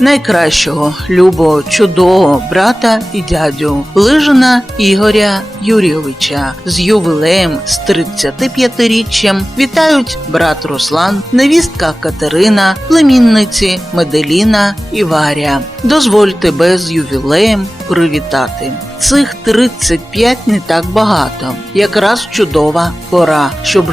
найкращого, любого, чудового брата і дядю Лижина Ігоря Юрійовича з ювілеєм з 35-річчям вітають брат Руслан, невістка Катерина, племінниці Меделіна і Варя. Дозвольте без ювілеєм привітати. Цих 35 не так багато, якраз чудова пора, щоб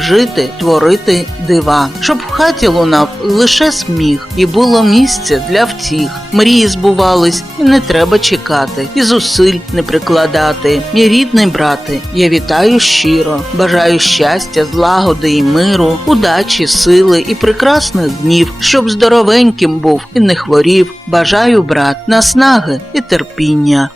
жити, творити дива, щоб в хаті лунав лише сміх, і було місце для втіх. Мрії збувались, і не треба чекати, і зусиль не прикладати. Мій рідний брате, я вітаю щиро, бажаю щастя, злагоди і миру, удачі, сили і прекрасних днів, щоб здоровеньким був і не хворів. Бажаю, брат, наснаги і терпіння.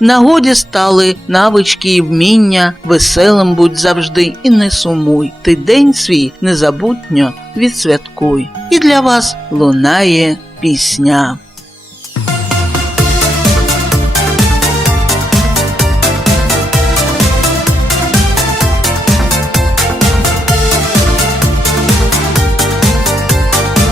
Нагоді стали навички і вміння, веселим будь завжди і не сумуй. Ти день свій незабутньо відсвяткуй. І для вас лунає пісня.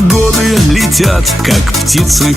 Годы летят, как птицы.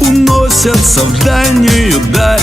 Уносятся в дальнюю даль.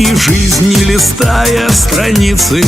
И жизнь, не листая страницы.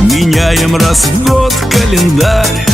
Меняем раз в год календарь.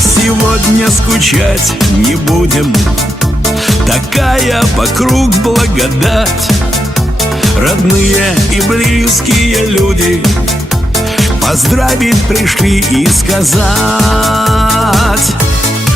Сегодня скучать не будем. Такая вокруг благодать. Родные и близкие люди Поздравить пришли и сказать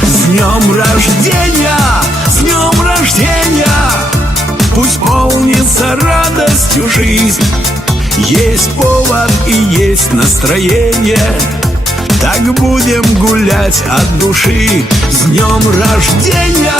С днем рождения, с днем рождения! Пусть полнится радостью жизнь. Есть повод и есть настроение. Так будем гулять от души. С днем рождения,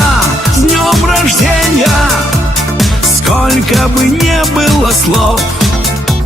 с днем рождения! Сколько бы не было слов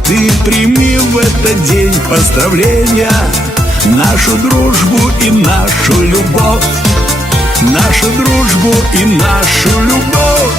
ты прими этот день поздравления. Нашу дружбу и нашу любовь. Нашу дружбу и нашу любовь.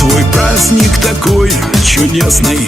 Твой праздник такой чудесный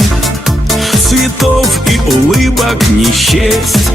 Цветов и улыбок не счесть.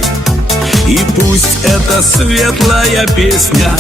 И пусть эта светлая песня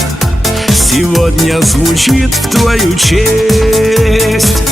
Сегодня звучит в твою честь.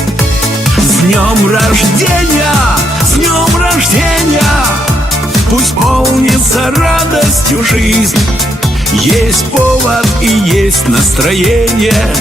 С днем рождения, с днем рождения! Пусть полнится радостью жизнь. Есть повод и есть настроение.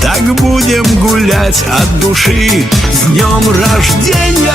Так будем гулять от души. С днем рождения,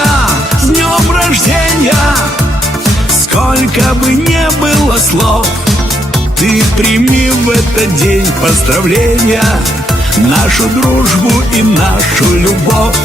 днем рождения. Сколько бы не было слов Ты прими в этот день поздравления. Нашу дружбу и нашу любовь.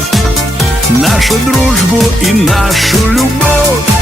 Нашу дружбу и нашу любовь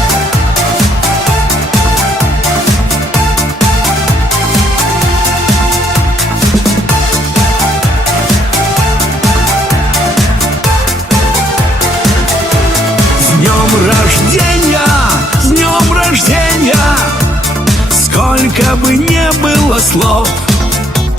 слов.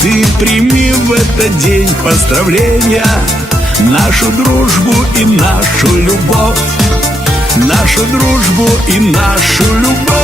Ты прими в этот день поздравления Нашу дружбу и нашу любовь. Нашу дружбу и нашу любовь